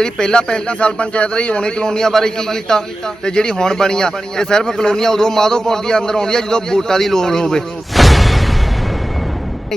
ਜਿਹੜੀ ਪਹਿਲਾਂ 35 ਸਾਲ ਪੰਚਾਇਤ ਰਹੀ, ਉਹਨੇ ਕਲੋਨੀਆਂ ਬਾਰੇ ਕੀ ਕੀਤਾ ਤੇ ਜਿਹੜੀ ਹੁਣ ਬਣੀ ਆ ਇਹ ਸਿਰਫ ਕਲੋਨੀਆਂ ਉਦੋਂ ਮਾਧੋਪੁਰ ਦੀ ਅੰਦਰ ਆਉਂਦੀਆਂ ਜਦੋਂ ਵੋਟਾਂ ਦੀ ਲੋੜ ਹੋਵੇ।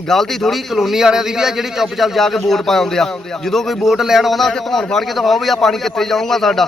ਗਲਤੀ ਥੋੜੀ ਕਲੋਨੀ ਵਾਲਿਆਂ ਦੀ ਵੀ ਆ, ਜਿਹੜੀ ਚੁੱਪ ਚਾਪ ਜਾ ਕੇ ਵੋਟ ਪਾਉਂਦੇ ਆ। ਜਦੋਂ ਕੋਈ ਵੋਟ ਲੈਣ ਆਉਂਦਾ ਉੱਥੇ ਧੌਣ ਫੜ ਕੇ ਦਿਖਾਓ ਵੀ ਆ ਪਾਣੀ ਕਿੱਥੇ ਜਾਊਗਾ ਸਾਡਾ।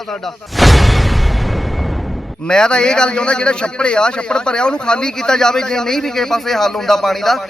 ਮੈਂ ਤਾਂ ਇਹ ਗੱਲ ਚਾਹੁੰਦਾ ਜਿਹੜਾ ਛੱਪੜ ਆ, ਛੱਪੜ ਭਰਿਆ, ਉਹਨੂੰ ਖਾਲੀ ਕੀਤਾ ਜਾਵੇ, ਜੇ ਨਹੀਂ ਵੀ ਕਿਸੇ ਪਾਸੇ ਹੱਲ ਹੁੰਦਾ ਪਾਣੀ ਦਾ।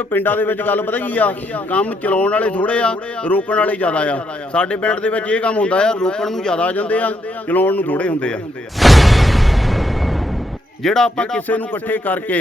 ਤੇ ਪਿੰਡਾਂ ਦੇ ਵਿੱਚ ਗੱਲ ਪਤਾ ਕੀ ਆ। ਕੰਮ ਚਲਾਉਣ ਵਾਲੇ ਥੋੜੇ ਆ ਰੋਕਣ ਵਾਲੇ ਜ਼ਿਆਦਾ ਆ। ਸਾਡੇ ਪਿੰਡ ਦੇ ਵਿੱਚ ਇਹ ਕੰਮ ਹੁੰਦਾ ਆ ਰੋਕਣ ਨੂੰ ਜ਼ਿਆਦਾ ਆ ਜਾਂਦੇ ਆ ਚਲਾਉਣ ਨੂੰ ਥੋੜੇ ਹੁੰਦੇ ਆ। ਜਿਹੜਾ ਆਪਾਂ ਕਿਸੇ ਨੂੰ ਇਕੱਠੇ ਕਰਕੇ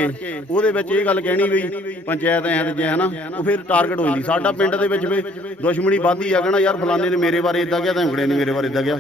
ਉਹਦੇ ਵਿੱਚ ਇਹ ਗੱਲ ਕਹਿਣੀ ਵੀ ਪੰਚਾਇਤ ਐ ਤੇ ਜੇ ਹਨਾ ਉਹ ਫਿਰ ਟਾਰਗੇਟ ਹੋ ਜਾਂਦੀ ਸਾਡਾ ਪਿੰਡ ਦੇ ਵਿੱਚ ਵੀ ਦੁਸ਼ਮਣੀ ਵੱਧਦੀ ਆ ਕਹਿਣਾ ਯਾਰ ਫਲਾਣੇ ਨੇ ਮੇਰੇ ਬਾਰੇ ਇਦਾਂ ਕਿਹਾ ਤਾਂ ਉਂਗੜੇ ਨੇ ਮੇਰੇ ਬਾਰੇ ਇਦਾਂ ਕਿਹਾ।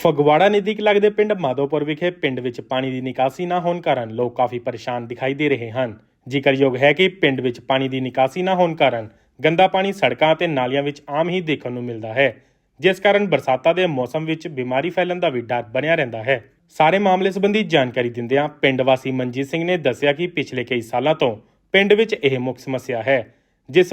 ਫਗਵਾੜਾ ਨਜ਼ਦੀਕ ਲੱਗਦੇ ਪਿੰਡ ਮਾਧੋਪੁਰ ਵਿਖੇ ਪਿੰਡ ਵਿੱਚ ਪਾਣੀ ਦੀ ਨਿਕਾਸੀ ਨਾ ਹੋਣ ਕਾਰਨ ਲੋਕ ਕਾਫੀ ਪਰੇਸ਼ਾਨ ਦਿਖਾਈ ਦੇ ਰਹੇ ਹਨ। ਜ਼ਿਕਰਯੋਗ ਹੈ ਕਿ ਪਿੰਡ ਵਿੱਚ ਪਾਣੀ ਦੀ ਨਿਕਾਸੀ ਨਾ ਹੋਣ ਕਾਰਨ ਗੰਦਾ ਪਾਣੀ ਸੜਕਾਂ ਅਤੇ ਨਾਲੀਆਂ ਵਿੱਚ ਆਮ ਹੀ ਦੇਖਣ ਨੂੰ ਮਿਲਦਾ ਹੈ, ਜਿਸ ਕਾਰਨ ਬਰਸਾਤਾਂ ਦੇ ਮੌਸਮ ਵਿੱਚ ਬਿਮਾਰੀ ਫੈਲਣ ਦਾ ਵੀ ਡਰ ਬਣਿਆ ਰਹਿੰਦਾ ਹੈ। ਸਾਰੇ ਮਾਮਲੇ ਸੰਬੰਧੀ ਜਾਣਕਾਰੀ ਦਿੰਦਿਆਂ ਪਿੰਡ ਵਾਸੀ ਮਨਜੀਤ ਸਿੰਘ ਨੇ ਦੱਸਿਆ ਕਿ ਪਿਛਲੇ ਕਈ ਸਾਲਾਂ ਤੋਂ ਪਿੰਡ ਵਿੱਚ ਇਹ ਮੁੱਖ ਸਮੱਸਿਆ ਹੈ, ਜਿਸ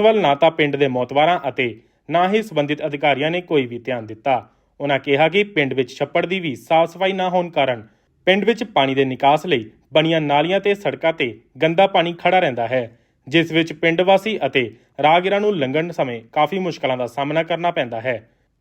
ਵੱਲ ਨਾ ਤਾਂ ਪਿੰਡ ਦੇ ਮੌਤਵਾਰਾਂ ਅਤੇ ਨਾ ਹੀ ਸੰਬੰਧਿਤ ਅਧਿਕਾਰੀਆਂ ਨੇ ਕੋਈ ਵੀ ਧਿਆਨ ਦਿੱਤਾ। ਉਹਨਾਂ ਕਿਹਾ ਕਿ ਪਿੰਡ ਵਿੱਚ ਛੱਪੜ ਦੀ ਵੀ ਸਾਫ਼ ਸਫ਼ਾਈ ਨਾ ਹੋਣ ਕਾਰਨ ਪਿੰਡ ਵਿੱਚ ਪਾਣੀ ਦੇ ਨਿਕਾਸ ਲਈ ਬਣੀਆਂ ਨਾਲੀਆਂ ਤੇ ਸੜਕਾਂ ਤੇ ਗੰਦਾ ਪਾਣੀ ਖੜਾ ਰਹਿੰਦਾ ਹੈ, ਜਿਸ ਵਿੱਚ ਪਿੰਡ ਵਾਸੀ ਅਤੇ ਰਾਹਗੀਰਾਂ ਨੂੰ ਲੰਘਣ ਸਮੇਂ ਕਾਫੀ ਮੁਸ਼ਕਲਾਂ ਦਾ ਸਾਹਮਣਾ ਕਰਨਾ ਪੈਂਦਾ ਹੈ।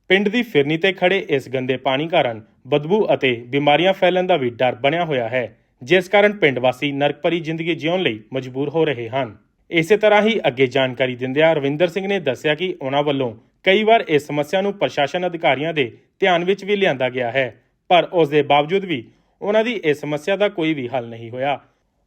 ਪਿੰਡ ਦੀ ਫਿਰਨੀ ਤੇ ਖੜੇ ਇਸ ਗੰਦੇ ਪਾਣੀ ਕਾਰਨ ਬਦਬੂ ਅਤੇ ਬਿਮਾਰੀਆਂ ਫੈਲਣ ਦਾ ਵੀ ਡਰ ਬਣਿਆ ਹੋਇਆ ਹੈ, ਜਿਸ ਕਾਰਨ ਪਿੰਡ ਵਾਸੀ ਨਰਕ ਭਰੀ ਜ਼ਿੰਦਗੀ ਜਿਉਣ ਲਈ ਮਜਬੂਰ ਹੋ ਰਹੇ ਹਨ। ਇਸੇ ਤਰ੍ਹਾਂ ਹੀ ਅੱਗੇ ਜਾਣਕਾਰੀ ਦਿੰਦਿਆਂ ਰਵਿੰਦਰ ਸਿੰਘ ਨੇ ਦੱਸਿਆ ਕਿ ਉਹਨਾਂ ਵੱਲੋਂ ਕਈ ਵਾਰ ਇਸ ਸਮੱਸਿਆ ਨੂੰ ਪ੍ਰਸ਼ਾਸਨ ਅਧਿਕਾਰੀਆਂ ਦੇ ਧਿਆਨ ਵਿੱਚ ਵੀ ਲਿਆਂਦਾ ਗਿਆ ਹੈ, ਪਰ ਉਸ ਦੇ ਬਾਵਜੂਦ ਵੀ ਉਹਨਾਂ ਦੀ ਇਸ ਸਮੱਸਿਆ ਦਾ ਕੋਈ ਵੀ ਹੱਲ ਨਹੀਂ ਹੋਇਆ।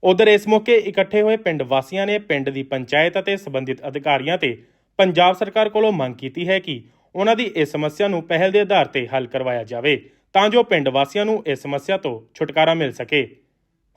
ਉਧਰ ਇਸ ਮੌਕੇ ਇਕੱਠੇ ਹੋਏ ਪਿੰਡ ਵਾਸੀਆਂ ਨੇ ਪਿੰਡ ਦੀ ਪੰਚਾਇਤ ਅਤੇ ਸੰਬੰਧਿਤ ਅਧਿਕਾਰੀਆਂ ਤੇ ਪੰਜਾਬ ਸਰਕਾਰ ਕੋਲੋਂ ਮੰਗ ਕੀਤੀ ਹੈ ਕਿ ਉਹਨਾਂ ਦੀ ਇਸ ਸਮੱਸਿਆ ਨੂੰ ਪਹਿਲ ਦੇ ਆਧਾਰ ਤੇ ਹੱਲ ਕਰਵਾਇਆ ਜਾਵੇ ਤਾਂ ਜੋ ਪਿੰਡ ਵਾਸੀਆਂ ਨੂੰ ਇਸ ਸਮੱਸਿਆ ਤੋਂ ਛੁਟਕਾਰਾ ਮਿਲ ਸਕੇ।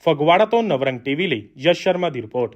ਫਗਵਾੜਾ ਤੋਂ ਨਵਰੰਗ ਟੀਵੀ ਲਈ ਯਸ਼ ਸ਼ਰਮਾ ਦੀ ਰਿਪੋਰਟ।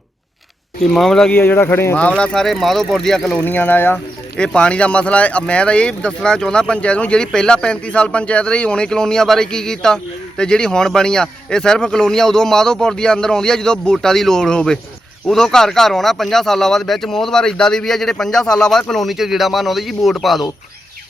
ਕੀ ਮਾਮਲਾ ਕੀ ਆ ਜਿਹੜਾ ਖੜੇ ਆ ਮਾਮਲਾ ਸਾਰੇ ਮਾਧੋਪੁਰ ਦੀਆਂ ਕਲੋਨੀਆਂ ਦਾ ਆ। ਇਹ ਪਾਣੀ ਦਾ ਮਸਲਾ ਹੈ। ਮੈਂ ਤਾਂ ਇਹ ਦੱਸਣਾ ਚਾਹੁੰਦਾ ਪੰਚਾਇਤ ਨੂੰ, ਜਿਹੜੀ ਪਹਿਲਾਂ 35 ਸਾਲ ਪੰਚਾਇਤ ਰਹੀ, ਉਹਨੇ ਕਲੋਨੀਆਂ ਬਾਰੇ ਕੀ ਕੀਤਾ ਤੇ ਜਿਹੜੀ ਹੁਣ ਬਣੀ ਆ ਇਹ ਸਿਰਫ ਕਲੋਨੀਆਂ ਉਦੋਂ ਮਾਧੋਪੁਰ ਦੀ ਅੰਦਰ ਆਉਂਦੀਆਂ ਜਦੋਂ ਵੋਟਾਂ ਦੀ ਲੋੜ ਹੋਵੇ। ਉਦੋਂ ਘਰ ਘਰ ਆਉਣਾ 50 ਸਾਲਾਂ ਬਾਅਦ ਵਿੱਚ ਮੋਹਦਵਾਰ ਇਦਾਂ ਦੀ ਵੀ ਆ ਜਿਹੜੇ 50 ਸਾਲਾਂ ਬਾਅਦ ਕਲੋਨੀ 'ਚ ਗੀੜਾ ਮਾਰਨ ਆਉਂਦੇ ਜੀ, ਵੋਟ ਪਾ ਦਿਓ।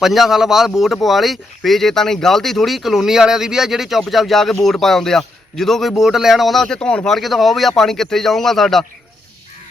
50 ਸਾਲਾਂ ਬਾਅਦ ਵੋਟ ਪਵਾ ਲਈ, ਫੇਰ ਜੇ ਤਾਂ ਨਹੀਂ, ਗਲਤੀ ਥੋੜੀ ਕਲੋਨੀ ਵਾਲਿਆਂ ਦੀ ਵੀ ਆ ਜਿਹੜੀ ਚੁੱਪ ਚਾਪ ਜਾ ਕੇ ਵੋਟ ਪਾ ਆਉਂਦੇ ਆ। ਜਦੋਂ ਕੋਈ ਵੋਟ ਲੈਣ ਆਉਂਦਾ, ਉੱਥੇ ਧੌਣ ਫਾੜ ਕੇ ਦਿਖਾਓ ਵੀ ਆ ਪਾਣੀ ਕਿੱਥੇ ਜਾਊਗਾ ਸਾਡਾ।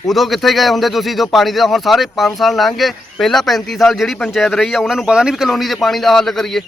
ਉਦੋਂ ਕਿੱਥੇ ਗਏ ਹੁੰਦੇ ਤੁਸੀਂ? ਜੋ ਪਾਣੀ ਦਾ ਹੁਣ ਸਾਰੇ 5 ਸਾਲ ਲੰਘ ਗਏ ਪਹਿਲਾਂ 35 ਸਾਲ ਜਿਹੜੀ ਪੰਚਾਇਤ ਰਹੀ ਆ ਉਹਨਾਂ ਨੂੰ ਪਤਾ ਨਹੀਂ ਵੀ ਕਲੋਨੀ ਦੇ ਪਾਣੀ ਦਾ ਹੱਲ ਕਰੀਏ।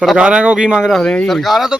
ਸਰਕਾਰਾਂ ਕੋ ਕੀ ਮੰਗ ਰੱਖਦੇ ਆ ਜੀ? ਸਰਕਾਰਾਂ ਤੋਂ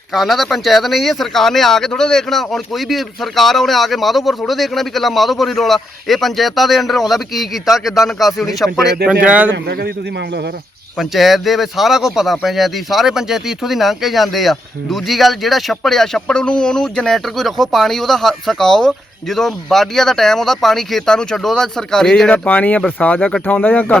ਕਾਨਾ ਤਾਂ ਪੰਚਾਇਤ ਨਹੀਂ ਹੈ ਸਰਕਾਰ ਨੇ ਆ ਕੇ ਥੋੜਾ ਦੇਖਣਾ। ਹੁਣ ਕੋਈ ਵੀ ਸਰਕਾਰ ਆ ਉਹਨੇ ਆ ਕੇ ਮਾਧੋਪੁਰ ਥੋੜਾ ਦੇਖਣਾ ਵੀ ਕੱਲਾ ਮਾਧੋਪੁਰ ਹੀ ਰੋਲਾ। ਇਹ ਪੰਚਾਇਤਾਂ ਦੇ ਅੰਡਰ ਆਉਂਦਾ ਵੀ ਕੀ ਕੀਤਾ ਕਿੱਦਾਂ ਨਿਕਾਸੀ ਹੋਣੀ ਛੱਪੜ ਪੰਚਾਇਤ ਕਦੀ ਤੁਸੀਂ ਮਾਮਲਾ ਸਰ। ਪੰਚਾਇਤ ਦੇ ਵਿੱਚ ਸਾਰਾ ਕੁਝ ਪਤਾ ਪੰਚਾਇਤੀ ਸਾਰੇ ਪੰਚਾਇਤੀ ਇੱਥੋਂ ਦੀ ਲੰਘ ਕੇ ਜਾਂਦੇ ਆ। ਦੂਜੀ ਗੱਲ ਜਿਹੜਾ ਛੱਪੜ ਆ ਛੱਪੜ ਨੂੰ ਉਹਨੂੰ ਜਨਰੇਟਰ ਕੋਈ ਰੱਖੋ ਪਾਣੀ ਉਹਦਾ ਸਕਾਓ ਜਦੋਂ ਬਾਡੀਆ ਦਾ ਟਾਈਮ ਆਉਂਦਾ ਪਾਣੀ ਖੇਤਾਂ ਨੂੰ ਛੱਡੋ ਉਹਦਾ ਸਰਕਾਰੀ ਇਹ ਜਿਹੜਾ ਪਾਣੀ ਆ ਬਰਸਾਤ ਦਾ ਇਕੱਠਾ ਹੁੰਦਾ ਜਾਂ ਘਰਾਂ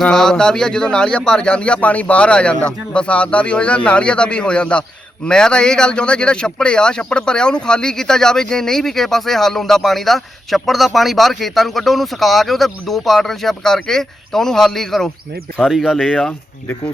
ਬਰਸਾਤ ਦਾ ਦਾ ਵੀ ਆ ਜਦੋਂ ਨਾਲੀਆਂ ਭਰ ਜਾਂਦੀਆਂ ਪਾਣੀ ਬਾਹਰ ਆ ਜਾਂਦਾ। ਬਰਸਾਤ ਦਾ ਵੀ ਹੋ ਜਾਂਦਾ ਨਾਲੀਆਂ ਦਾ ਵੀ ਹੋ ਜਾਂਦਾ। ਮੈਂ ਤਾਂ ਇਹ ਗੱਲ ਚਾਹੁੰਦਾ ਜਿਹੜਾ ਛੱਪੜ ਆ ਛੱਪੜ ਭਰਿਆ ਉਹਨੂੰ ਖਾਲੀ ਕੀਤਾ ਜਾਵੇ ਜੇ ਨਹੀਂ ਵੀ ਕਿਸੇ ਪਾਸੇ ਹੱਲ ਹੁੰਦਾ ਪਾਣੀ ਦਾ ਛੱਪੜ ਦਾ ਪਾਣੀ ਬਾਹਰ ਖੇਤਾਂ ਨੂੰ ਕੱਢੋ ਉਹਨੂੰ ਸੁਕਾ ਕੇ ਉਹਦੇ ਦੋ ਪਾਰਟਨਰਸ਼ਿਪ ਕਰਕੇ ਤਾਂ ਉਹਨੂੰ ਹੱਲ ਹੀ ਕਰੋ। ਸਾਰੀ ਗੱਲ ਇਹ ਆ ਦੇਖੋ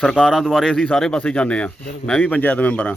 ਸਰਕਾਰਾਂ ਦੁਆਰੇ ਅਸੀਂ ਸਾਰੇ ਪਾਸੇ ਜਾਂਦੇ ਆ। ਮੈਂ ਵੀ ਪੰਚਾਇਤ ਮੈਂਬਰ ਆ।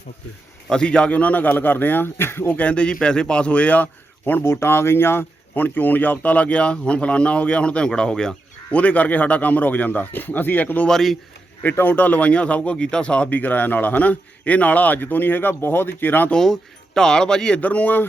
ਅਸੀਂ ਜਾ ਕੇ ਉਹਨਾਂ ਨਾਲ ਗੱਲ ਕਰਦੇ ਆ। ਉਹ ਕਹਿੰਦੇ ਜੀ ਪੈਸੇ ਪਾਸ ਹੋਏ ਆ ਹੁਣ ਵੋਟਾਂ ਆ ਗਈਆਂ, ਹੁਣ ਚੋਣ ਜਾਬਤਾ ਲੱਗ ਗਿਆ, ਹੁਣ ਫਲਾਨਾ ਹੋ ਗਿਆ, ਹੁਣ ਧੌਂਕੜਾ ਹੋ ਗਿਆ। ਉਹਦੇ ਕਰਕੇ ਸਾਡਾ ਕੰਮ ਰੁਕ ਜਾਂਦਾ। ਅਸੀਂ ਇੱਕ ਦੋ ਵਾਰੀ ਇੱਟਾਂ ਉਟਾਂ ਲਵਾਈਆਂ, ਸਭ ਕੁਝ ਕੀਤਾ, ਸਾਫ਼ ਵੀ ਕਰਾਇਆ ਨਾਲਾ, ਹਨਾ? ਇਹ ਨਾਲਾ ਅੱਜ ਤੋਂ ਨਹੀਂ ਹੈਗਾ, ਬਹੁਤ ਚਿਰਾਂ ਤੋਂ ਢਾਲ ਬਾਜੀ ਇੱਧਰ ਨੂੰ ਆ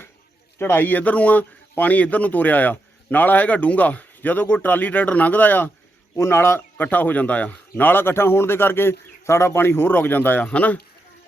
ਚੜਾਈ ਇੱਧਰ ਨੂੰ ਆ, ਪਾਣੀ ਇੱਧਰ ਨੂੰ ਤੋਰਿਆ ਆ। ਨਾਲਾ ਹੈਗਾ ਡੂੰਗਾ ਜਦੋਂ ਕੋਈ ਟਰਾਲੀ ਟਰੈਕਟਰ ਲੰਘਦਾ ਆ, ਉਹ ਨਾਲਾ ਇਕੱਠਾ ਹੋ ਜਾਂਦਾ ਆ। ਨਾਲਾ ਇਕੱਠਾ ਹੋਣ ਦੇ ਕਰਕੇ ਸਾਡਾ ਪਾਣੀ ਹੋਰ ਰੁਕ ਜਾਂਦਾ ਆ, ਹਨਾ?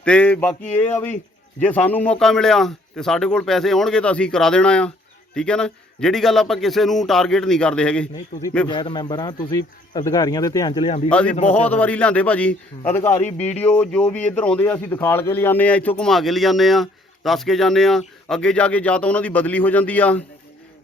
ਤੇ ਬਾਕੀ ਇਹ ਆ ਵੀ ਜੇ ਸਾਨੂੰ ਮੌਕਾ ਮਿਲਿਆ ਤੇ ਸਾਡੇ ਕੋਲ ਪੈਸੇ ਆਉਣਗੇ ਤਾਂ ਅਸੀਂ ਕਰਾ ਦੇਣਾ ਆ ਠੀਕ ਹੈ ਨਾ? ਜਿਹੜੀ ਗੱਲ ਆਪਾਂ ਕਿਸੇ ਨੂੰ ਟਾਰਗੇਟ ਨਹੀਂ ਕਰਦੇ ਹੈਗੇ। ਨਹੀਂ ਤੁਸੀਂ ਪੰਚਾਇਤ ਮੈਂਬਰ ਆ ਤੁਸੀਂ ਅਧਿਕਾਰੀਆਂ ਦੇ ਧਿਆਨ ਚ ਲਿਆਂਦੀ ਅਸੀਂ ਬਹੁਤ ਵਾਰੀ ਲਿਆਂਦੇ ਭਾਜੀ। ਅਧਿਕਾਰੀ ਵੀਡੀਓ ਜੋ ਵੀ ਇੱਧਰ ਆਉਂਦੇ ਆ ਅਸੀਂ ਦਿਖਾਲ ਕੇ ਲਿਆਉਂਦੇ ਆ ਇੱਥੋਂ ਘੁਮਾ ਕੇ ਲਿਆਉਂਦੇ ਆ ਦੱਸ ਕੇ ਜਾਂਦੇ ਆ। ਅੱਗੇ ਜਾ ਕੇ ਜਾਂ ਤਾਂ ਉਹਨਾਂ ਦੀ ਬਦਲੀ ਹੋ ਜਾਂਦੀ ਆ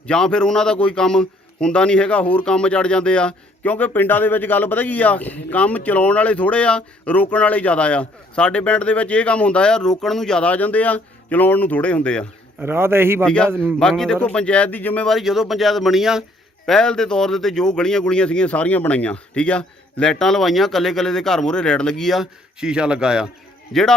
ਜਾਂ ਫਿਰ ਉਹਨਾਂ ਦਾ ਕੋਈ ਕੰਮ ਹੁੰਦਾ ਨਹੀਂ ਹੈਗਾ ਹੋਰ ਕੰਮ ਚੜ ਜਾਂਦੇ ਆ। ਕਿਉਂਕਿ ਪਿੰਡਾਂ ਦੇ ਵਿੱਚ ਗੱਲ ਪਤਾ ਕੀ ਆ? ਕੰਮ ਚਲਾਉਣ ਵਾਲੇ ਥੋੜੇ ਆ ਰੋਕਣ ਵਾਲੇ ਜ਼ਿਆਦਾ ਆ। ਸਾਡੇ ਪਿੰਡ ਦੇ ਵਿੱਚ ਇਹ ਕੰਮ ਹੁੰਦਾ ਆ ਰੋਕਣ ਨੂੰ ਜ਼ਿਆਦਾ ਆ ਜਾਂਦੇ ਆ ਚਲਾਉਣ ਨੂੰ ਥੋੜੇ ਹੁੰਦੇ ਆ। ਰਾਹ ਤਾਂ ਇਹੀ ਬੰਦਾ ਬਾਕੀ ਦੇਖੋ ਪੰਚਾਇਤ ਦੀ ਜ਼ਿੰਮੇਵਾਰੀ ਜਦੋਂ ਪੰਚਾਇਤ ਬਣੀ ਆ ਪਹਿਲ ਦੇ ਤੌਰ ਦੇ ਤੇ ਜੋ ਗਲੀਆਂ ਗੁਲੀਆਂ ਸੀਗੀਆਂ ਸਾਰੀਆਂ ਬਣਾਈਆਂ। ਠੀਕ ਆ? ਲਾਈਟਾਂ ਲਵਾਈਆਂ ਕੱਲੇ ਕੱਲੇ ਦੇ ਘਰ ਮੂਹਰੇ ਲਾਈਟ ਲੱਗੀ ਆ ਸ਼ੀਸ਼ਾ ਲੱਗਾ ਆ। ਜਿਹੜਾ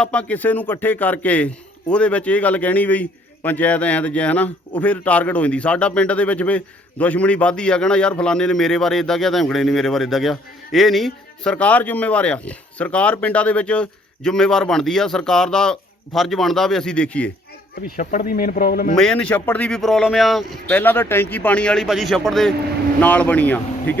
ਆਪਾਂ ਕਿਸੇ ਨੂੰ ਇਕੱਠੇ ਕਰਕੇ ਉਹਦੇ ਵਿੱਚ ਇਹ ਗੱਲ ਕਹਿਣੀ ਵੀ ਪੰਚਾਇਤ ਐਂ ਤੇ ਜੇ ਹਨਾ ਉਹ ਫਿਰ ਟਾਰਗੇਟ ਹੋ ਜਾਂਦੀ। ਸਾਡਾ ਪਿੰਡ ਦੇ ਵਿੱਚ ਵੀ ਦੁਸ਼ਮਣੀ ਵੱਧਦੀ ਆ ਕਹਿਣਾ ਯਾਰ ਫਲਾਣੇ ਨੇ ਮੇਰੇ ਬਾਰੇ ਇਦਾਂ ਕਿਹਾ ਤਾਂ ਉਂਗੜੇ ਨੇ ਮੇਰੇ ਬਾਰੇ ਇਦਾਂ ਕਿਹਾ। ਇਹ ਨਹੀਂ ਸਰਕਾਰ ਜ਼ਿੰਮੇਵਾਰ ਆ। ਸਰਕਾਰ ਪਿੰਡਾਂ ਦੇ ਵਿੱਚ ਜ਼ਿੰਮੇਵਾਰ ਬਣਦੀ ਆ। ਸਰਕਾਰ ਦਾ ਫਰਜ਼ ਬਣਦਾ ਵੀ ਅਸੀਂ ਦੇਖੀਏ। ਵੀ ਛੱਪੜ ਦੀ ਮੇਨ ਪ੍ਰੋਬਲਮ ਮੇਨ ਛੱਪੜ ਦੀ ਵੀ ਪ੍ਰੋਬਲਮ ਆ। ਪਹਿਲਾਂ ਤਾਂ ਟੈਂਕੀ ਪਾਣੀ ਵਾਲੀ ਭਾਜੀ ਛੱਪੜ ਦੇ ਨਾਲ ਬਣੀ ਆ ਠੀਕ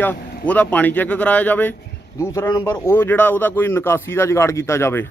ਆ? ਉਹਦਾ ਪਾਣੀ ਚੈੱਕ ਕਰਾਇਆ ਜਾਵੇ। ਦੂਸਰਾ ਨੰਬਰ ਉਹ ਜਿਹੜਾ ਉਹਦਾ ਕੋਈ ਨਿਕਾਸੀ ਦਾ ਜੁਗਾੜ ਕੀਤਾ ਜਾਵੇ।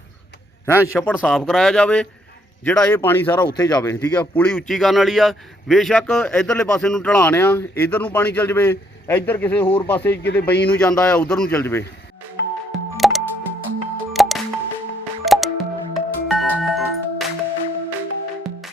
ਹੈਂ ਛੱਪੜ ਸਾਫ਼ ਕਰਾਇਆ ਜਾਵੇ। ਜਿਹੜਾ ਇਹ ਪਾਣੀ ਸਾਰਾ ਉੱਥੇ ਜਾਵੇ, ਠੀਕ ਆ? ਪੁਲੀ ਉੱਚੀ ਕਰਨ ਵਾਲੀ ਆ। ਬੇਸ਼ੱਕ ਇਧਰਲੇ ਪਾਸੇ ਨੂੰ ਢਲਾਣ ਆ, ਇਧਰ ਨੂੰ ਪਾਣੀ ਚੱਲ ਜਾਵੇ, ਇੱਧਰ ਕਿਸੇ ਹੋਰ ਪਾਸੇ ਕਿਤੇ ਬਈ ਨੂੰ ਜਾਂਦਾ ਆ, ਉਧਰ ਨੂੰ ਚੱਲ ਜਾਵੇ।